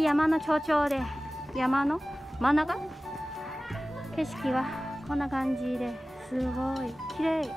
山の頂上で山の真ん中？景色はこんな感じですごい綺麗。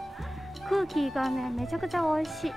空気がねめちゃくちゃ美味しい。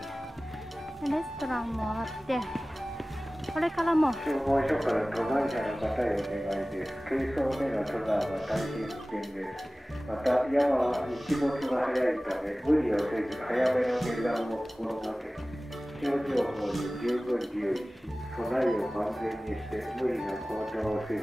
レストランもあってこれからも。注文書から登山者の方へお願いです軽装での登山は大変危険ですまた山は日没が早いため無理をせず早めの下山を心がけ気象情報に十分留意し備えを万全にして無理な行動をせず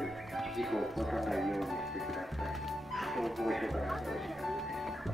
事故を起こさないようにしてください消防署からお知らせでした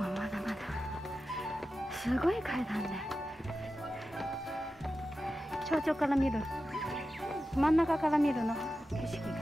まだ。まだすごい階段で頂上から見る。真ん中から見るの。景色が。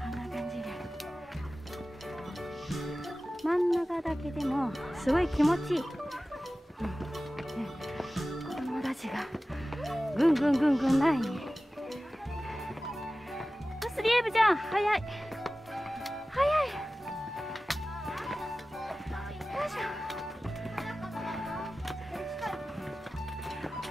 こんな感じで。真ん中だけでもすごい気持ちいい、うん。ね、子供たちがぐんぐんぐんぐん前に。スリーブちゃん。早い。早い。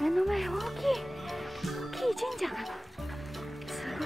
目の前大きい。大きい。神社かなすご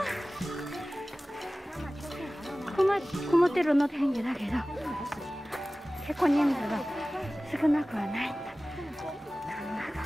い。こまこもってるの天気だけど結構人数が少なくはない。んだなんだか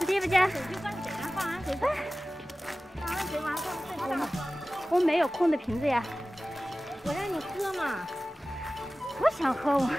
スティーブちゃん我没有空的瓶子呀，我让你喝嘛，我想喝我。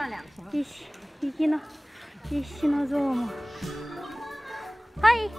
喝我能放两瓶。石石の石の像も。はい、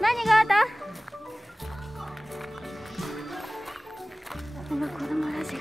何があった？この子供たちが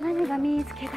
何が見つけた？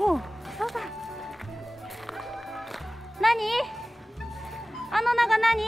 おう、そうだ。何？あの中何？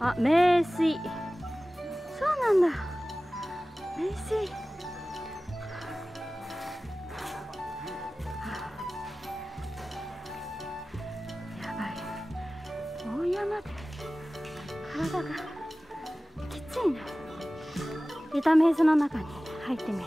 あ、名水。そうなんだ。名水。い。大山で体がきついね。板水の中に入ってみる。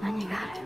何がある？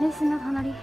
レースの隣。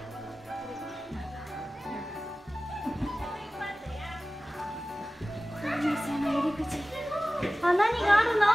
あ、何があるの？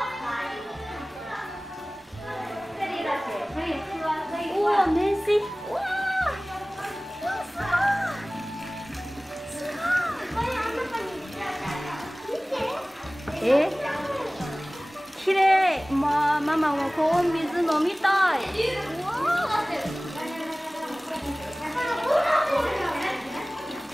おお、名水。え？綺麗。まあ、ママもこう水飲みたい。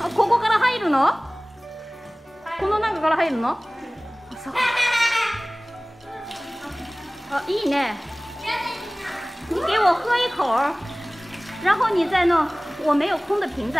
あ、ここから入るの？この中から入るの？あ、いいね。你给我喝一口，然后你再弄。我没有空的瓶子。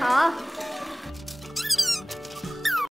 好。